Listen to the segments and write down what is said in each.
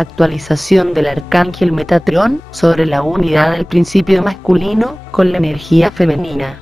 Actualización del Arcángel Metatron sobre la unidad del principio masculino con la energía femenina.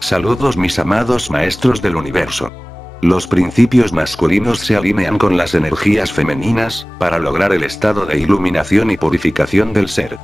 Saludos mis amados maestros del universo. Los principios masculinos se alinean con las energías femeninas, para lograr el estado de iluminación y purificación del ser.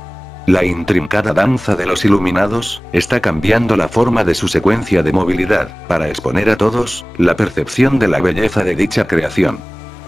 La intrincada danza de los iluminados, está cambiando la forma de su secuencia de movilidad, para exponer a todos, la percepción de la belleza de dicha creación.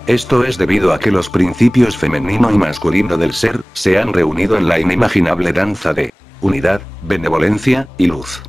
Esto es debido a que los principios femenino y masculino del ser, se han reunido en la inimaginable danza de unidad, benevolencia, y luz.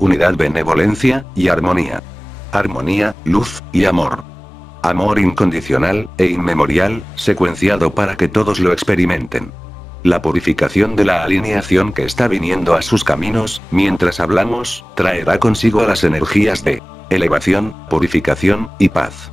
Unidad, benevolencia, y armonía. Armonía, luz, y amor. Amor incondicional, e inmemorial, secuenciado para que todos lo experimenten. La purificación de la alineación que está viniendo a sus caminos, mientras hablamos, traerá consigo las energías de elevación, purificación, y paz.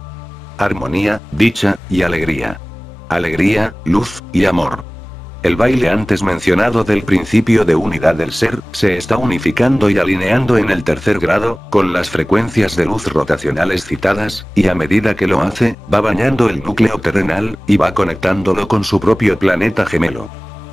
Armonía, dicha, y alegría. Alegría, luz, y amor. El baile antes mencionado del principio de unidad del ser, se está unificando y alineando en el tercer grado, con las frecuencias de luz rotacionales citadas, y a medida que lo hace, va bañando el núcleo terrenal, y va conectándolo con su propio planeta gemelo.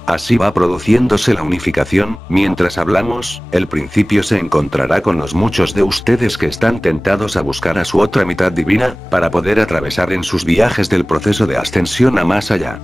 Así va produciéndose la unificación, mientras hablamos, el principio se encontrará con los muchos de ustedes que están tentados a buscar a su otra mitad divina, para poder atravesar en sus viajes del proceso de ascensión a más allá.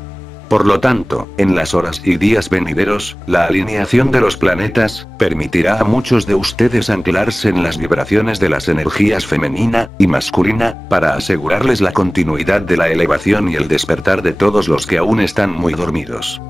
Por lo tanto, en las horas y días venideros, la alineación de los planetas, permitirá a muchos de ustedes anclarse en las vibraciones de las energías femenina y masculina, para asegurarles la continuidad de la elevación y el despertar de todos los que aún están muy dormidos.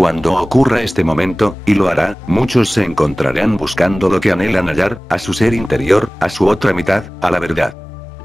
Cuando ocurra este momento, y lo hará, muchos se encontrarán buscando lo que anhelan hallar, a su ser interior, a su otra mitad, a la verdad.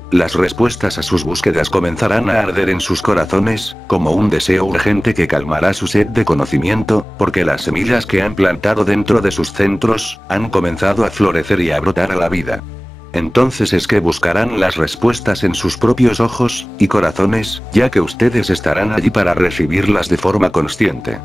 Las respuestas a sus búsquedas comenzarán a arder en sus corazones, como un deseo urgente que calmará su sed de conocimiento, porque las semillas que han plantado dentro de sus centros, han comenzado a florecer y a brotar a la vida. Entonces es que buscarán las respuestas en sus propios ojos y corazones, ya que ustedes estarán allí para recibirlas de forma consciente.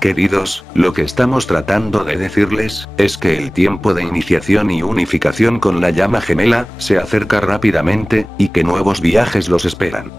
Queridos, lo que estamos tratando de decirles, es que el tiempo de iniciación y unificación con la llama gemela, se acerca rápidamente, y que nuevos viajes los esperan.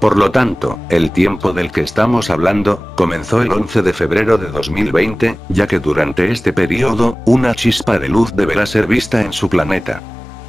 Por lo tanto, el tiempo del que estamos hablando, comenzó el 11 de febrero de 2020, ya que durante este periodo, una chispa de luz deberá ser vista en su planeta.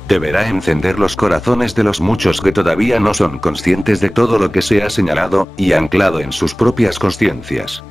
Deberá encender los corazones de los muchos que todavía no son conscientes de todo lo que se ha señalado, y anclado en sus propias conciencias.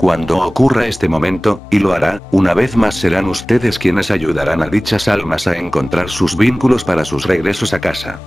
Cuando ocurra este momento, y lo hará, una vez más serán ustedes quienes ayudarán a dichas almas a encontrar sus vínculos para sus regresos a casa.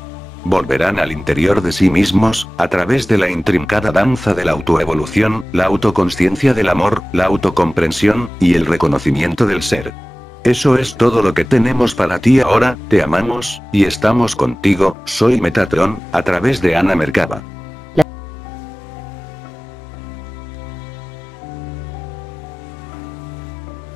Volverán al interior de sí mismos, a través de la intrincada danza de la autoevolución, la autoconsciencia del amor, la autocomprensión, y el reconocimiento del ser. Eso es todo lo que tenemos para ti ahora, te amamos, y estamos contigo, soy Metatron, a través de Ana Mercaba.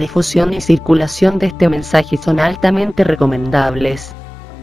Difusión y circulación de este mensaje son altamente recomendables.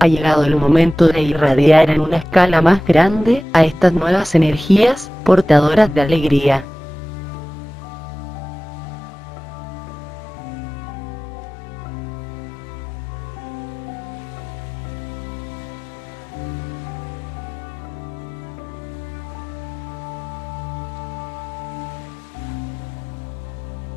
Ha llegado el momento de irradiar en una escala más grande a estas nuevas energías, portadoras de alegría.